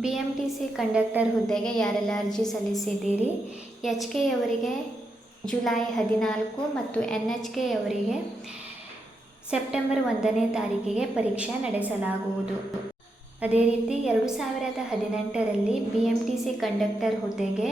B M T C conductor ಹುದ್ದೆಗೆ ಯಾರೆಲ್ಲ ಅರ್ಜಿ ಸಲ್ಲಿಸಿದ್ದೀರಿ? ಎಚ್ ಕೆ ಅವರಿಗೆ ಜುಲೈ ಹದಿನಾಲ್ಕು ಮತ್ತು ಎನ್ ಎಚ್ ಕೆ ಅವರಿಗೆ ಸೆಪ್ಟೆಂಬರ್ ಒಂದನೇ ತಾರೀಕಿಗೆ ಪರೀಕ್ಷೆ ನಡೆಸಲಾಗುವುದು. ಅದೇ ರೀತಿ ಎರಡು ಸಾವಿರದ ಹದಿನೆಂಟರಲ್ಲಿ B M T C conductor ಹುದ್ದೆಗೆ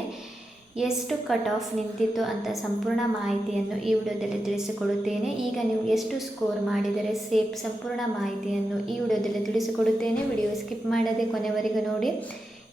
ಎಷ್ಟು ಕಟ್ ಆಫ್ ನಿಂತಿತ್ತು ಅಂತ ಸಂಪೂರ್ಣ ಮಾಹಿತಿಯನ್ನು ಈ ವಿಡಿಯೋದಲ್ಲಿ ತಿಳಿಸಿಕೊಡುತ್ತೇನೆ. ಈಗ ನೀವು ಎಷ್ಟು ಸ್ಕೋರ್ ಮಾಡಿದರೆ ಸೇಫ್ ಸಂಪೂರ್ಣ ಮಾಹಿತಿಯನ್ನು ಈ ವಿಡಿಯೋದಲ್ಲಿ ತಿಳಿಸಿಕೊಡುತ್ತೇನೆ. ವಿಡಿಯೋ ಸ್ಕಿಪ್ ಮಾಡದೆ ಕೊನೆವರೆಗೂ ನೋಡಿ.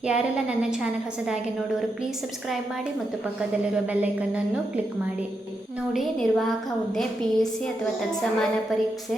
ಯಾರೆಲ್ಲ ನನ್ನ ಚಾನಲ್ ಹೊಸದಾಗಿ ನೋಡೋರು ಪ್ಲೀಸ್ ಸಬ್ಸ್ಕ್ರೈಬ್ ಮಾಡಿ ಮತ್ತು ಪಕ್ಕದಲ್ಲಿರುವ ಬೆಲ್ಲೈಕನ್ನನ್ನು ಕ್ಲಿಕ್ ಮಾಡಿ. ನೋಡಿ, ನಿರ್ವಾಹಕ ಹುದ್ದೆ ಪಿ ಯು ಸಿ ಅಥವಾ ತತ್ಸಮಾನ ಪರೀಕ್ಷೆ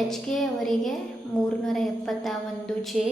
ಎಚ್ ಕೆ ಅವರಿಗೆ ಮೂರುನೂರ ಎಪ್ಪತ್ತ ಒಂದು ಜೆ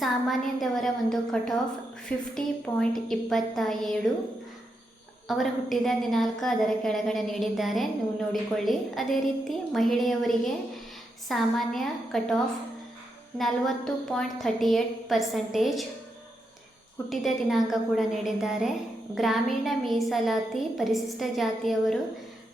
ಸಾಮಾನ್ಯದವರ ಒಂದು ಕಟ್ ಆಫ್ ಫಿಫ್ಟಿ ಪಾಯಿಂಟ್ ಇಪ್ಪತ್ತ ಏಳು ಅವರ ಹುಟ್ಟಿದ ದಿನಾಂಕ ಅದರ ಕೆಳಗಡೆ ನೀಡಿದ್ದಾರೆ. ನೀವು ನೋಡಿಕೊಳ್ಳಿ. ಅದೇ ರೀತಿ ಮಹಿಳೆಯವರಿಗೆ ಸಾಮಾನ್ಯ ಕಟ್ ಆಫ್ ನಲವತ್ತು ಪಾಯಿಂಟ್ ಥರ್ಟಿ ಏಟ್ ಪರ್ಸೆಂಟೇಜ್ ಹುಟ್ಟಿದ ದಿನಾಂಕ ಕೂಡ ನೀಡಿದ್ದಾರೆ. ಗ್ರಾಮೀಣ ಮೀಸಲಾತಿ ಪರಿಶಿಷ್ಟ ಜಾತಿಯವರು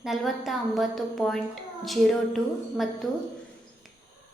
ನಲವತ್ತ ಒಂಬತ್ತು ಪಾಯಿಂಟ್ ಜೀರೋ ಟು ಮತ್ತು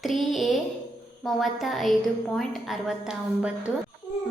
ತ್ರೀ ಎ ಮೂವತ್ತ ಐದು ಪಾಯಿಂಟ್ ಅರವತ್ತ ಒಂಬತ್ತು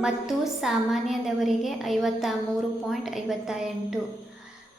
ಮತ್ತು ಸಾಮಾನ್ಯದವರಿಗೆ ಐವತ್ತ ಮೂರು ಪಾಯಿಂಟ್ ಐವತ್ತ ಎಂಟು.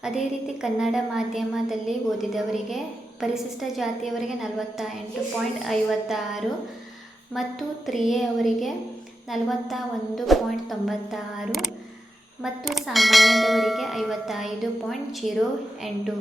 ಅದೇ ರೀತಿ ಕನ್ನಡ ಮಾಧ್ಯಮದಲ್ಲಿ ಓದಿದವರಿಗೆ, ಪರಿಶಿಷ್ಟ ಜಾತಿಯವರಿಗೆ ನಲವತ್ತ ಎಂಟು ಪಾಯಿಂಟ್ ಐವತ್ತ ಆರು ಮತ್ತು ತ್ರೀ ಎ ಅವರಿಗೆ ನಲವತ್ತ ಒಂದು ಪಾಯಿಂಟ್ ತೊಂಬತ್ತ ಆರು ಮತ್ತು ಸಾಮಾನ್ಯದವರಿಗೆ ಐವತ್ತ ಐದು ಪಾಯಿಂಟ್ ಜೀರೋ ಎಂಟು.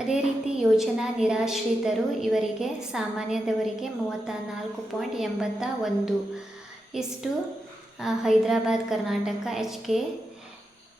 ಅದೇ ರೀತಿ ಯೋಜನಾ ನಿರಾಶ್ರಿತರು ಇವರಿಗೆ ಸಾಮಾನ್ಯದವರಿಗೆ ಮೂವತ್ತ ನಾಲ್ಕು ಪಾಯಿಂಟ್ ಎಂಬತ್ತ ಒಂದು. ಇಷ್ಟು ಹೈದರಾಬಾದ್, ಕರ್ನಾಟಕ ಎಚ್ ಕೆ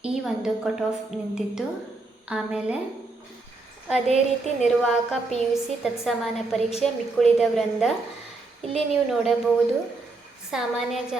ಈ ಒಂದು ಕಟ್ ಆಫ್ ನಿಂತಿತ್ತು. ಆಮೇಲೆ ಅದೇ ರೀತಿ ನಿರ್ವಾಹಕ ಪಿ ಯು ಸಿ ತತ್ಸಮಾನ ಪರೀಕ್ಷೆ ಮಿಕ್ಕುಳಿದ ವೃಂದ. ಇಲ್ಲಿ ನೀವು ನೋಡಬಹುದು ಸಾಮಾನ್ಯ ಜ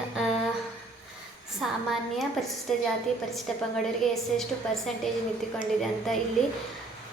ಸಾಮಾನ್ಯ ಪರಿಶಿಷ್ಟ ಜಾತಿ, ಪರಿಶಿಷ್ಟ ಪಂಗಡರಿಗೆ ಎಷ್ಟೆಷ್ಟು ಪರ್ಸೆಂಟೇಜ್ ನಿಂತುಕೊಂಡಿದೆ ಅಂತ ಇಲ್ಲಿ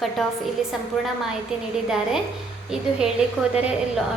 ಕಟ್ ಆಫ್ ಇಲ್ಲಿ ಸಂಪೂರ್ಣ ಮಾಹಿತಿ ನೀಡಿದ್ದಾರೆ. ಇದು ಹೇಳಲಿಕ್ಕೆ ಹೋದರೆ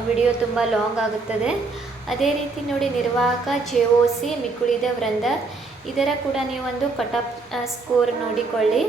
ವಿಡಿಯೋ ತುಂಬ ಲಾಂಗ್ ಆಗುತ್ತದೆ. ಅದೇ ರೀತಿ ನೋಡಿ, ನಿರ್ವಾಹಕ ಜೆ ಒ ಸಿ ಮಿಕ್ಕುಳಿದ ವೃಂದ, ಇದರ ಕೂಡ ನೀವೊಂದು ಕಟ್ ಆಫ್ ಸ್ಕೋರ್ ನೋಡಿಕೊಳ್ಳಿ.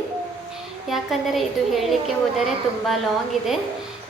ಯಾಕಂದರೆ ಇದು ಹೇಳಲಿಕ್ಕೆ ಹೋದರೆ ತುಂಬ ಲಾಂಗ್ ಇದೆ.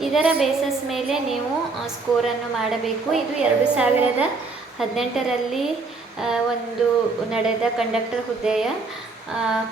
ಇದರ ಬೇಸಸ್ ಮೇಲೆ ನೀವು ಸ್ಕೋರನ್ನು ಮಾಡಬೇಕು. ಇದು ಎರಡು ಸಾವಿರದ ಹದಿನೆಂಟರಲ್ಲಿ ಒಂದು ನಡೆದ ಕಂಡಕ್ಟರ್ ಹುದ್ದೆಯ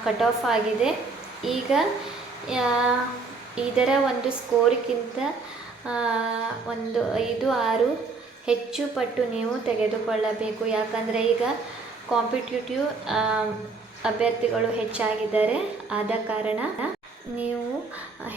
ಕಟ್ ಆಫ್ ಆಗಿದೆ. ಈಗ ಇದರ ಒಂದು ಸ್ಕೋರಿಗಿಂತ ಒಂದು ಐದು, ಆರು ಹೆಚ್ಚು ಪಟ್ಟು ನೀವು ತೆಗೆದುಕೊಳ್ಳಬೇಕು. ಯಾಕಂದರೆ ಈಗ ಕಾಂಪಿಟೇಟಿವ್ ಅಭ್ಯರ್ಥಿಗಳು ಹೆಚ್ಚಾಗಿದ್ದಾರೆ. ಆದ ಕಾರಣ ನೀವು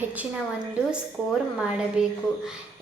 ಹೆಚ್ಚಿನ ಒಂದು ಸ್ಕೋರ್ ಮಾಡಬೇಕು.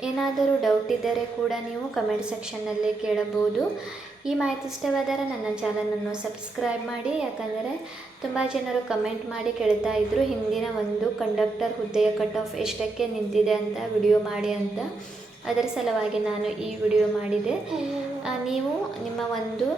ಏನಾದರೂ ಡೌಟ್ ಇದ್ದರೆ ಕೂಡ ನೀವು ಕಮೆಂಟ್ ಸೆಕ್ಷನ್ನಲ್ಲೇ ಕೇಳಬಹುದು. ಈ ಮಾಹಿತಿ ಇಷ್ಟವಾದರೆ ನನ್ನ ಚಾನಲನ್ನು ಸಬ್ಸ್ಕ್ರೈಬ್ ಮಾಡಿ, ಯಾಕಂದರೆ ತುಂಬ ಜನರು ಕಮೆಂಟ್ ಮಾಡಿ ಕೇಳ್ತಾ ಇದ್ದರು ಹಿಂದಿನ ಒಂದು ಕಂಡಕ್ಟರ್ ಹುದ್ದೆಯ ಕಟ್ ಆಫ್ ಎಷ್ಟಕ್ಕೆ ನಿಂತಿದೆ ಅಂತ ವಿಡಿಯೋ ಮಾಡಿ ಅಂತ. ಅದರ ಸಲುವಾಗಿ ನಾನು ಈ ವಿಡಿಯೋ ಮಾಡಿದೆ. ನೀವು ನಿಮ್ಮ ಒಂದು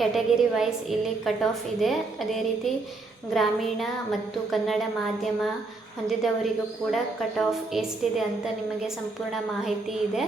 ಕ್ಯಾಟಗರಿ ವೈಸ್ ಇಲ್ಲಿ ಕಟ್ ಆಫ್ ಇದೆ. ಅದೇ ರೀತಿ ಗ್ರಾಮೀಣ ಮತ್ತು ಕನ್ನಡ ಮಾಧ್ಯಮ ಹೊಂದಿದವರಿಗೂ ಕೂಡ ಕಟ್ ಆಫ್ ಎಷ್ಟಿದೆ ಅಂತ ನಿಮಗೆ ಸಂಪೂರ್ಣ ಮಾಹಿತಿ ಇದೆ.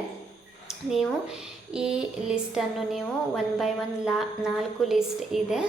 ನೀವು ಈ ಲಿಸ್ಟನ್ನು ನೀವು ಒನ್ ಬೈ ಒನ್ ಲಾ, ನಾಲ್ಕು ಲಿಸ್ಟ್ ಇದೆ.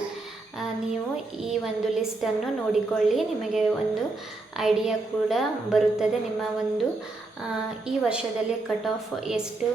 ನೀವು ಈ ಒಂದು ಲಿಸ್ಟನ್ನು ನೋಡಿಕೊಳ್ಳಿ. ನಿಮಗೆ ಒಂದು ಐಡಿಯಾ ಕೂಡ ಬರುತ್ತದೆ. ನಿಮ್ಮ ಒಂದು ಈ ವರ್ಷದಲ್ಲಿ ಕಟ್ ಆಫ್ ಎಷ್ಟು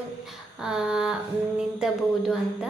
ನಿಂತಬಹುದು ಅಂತ.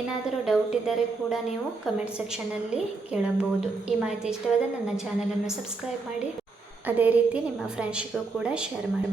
ಏನಾದರೂ ಡೌಟ್ ಇದ್ದರೆ ಕೂಡ ನೀವು ಕಮೆಂಟ್ ಸೆಕ್ಷನಲ್ಲಿ ಕೇಳಬಹುದು. ಈ ಮಾಹಿತಿ ಇಷ್ಟವಾದ ನನ್ನ ಚಾನಲನ್ನು ಸಬ್ಸ್ಕ್ರೈಬ್ ಮಾಡಿ. ಅದೇ ರೀತಿ ನಿಮ್ಮ ಫ್ರೆಂಡ್ಸ್ಗೂ ಕೂಡ ಶೇರ್ ಮಾಡಿ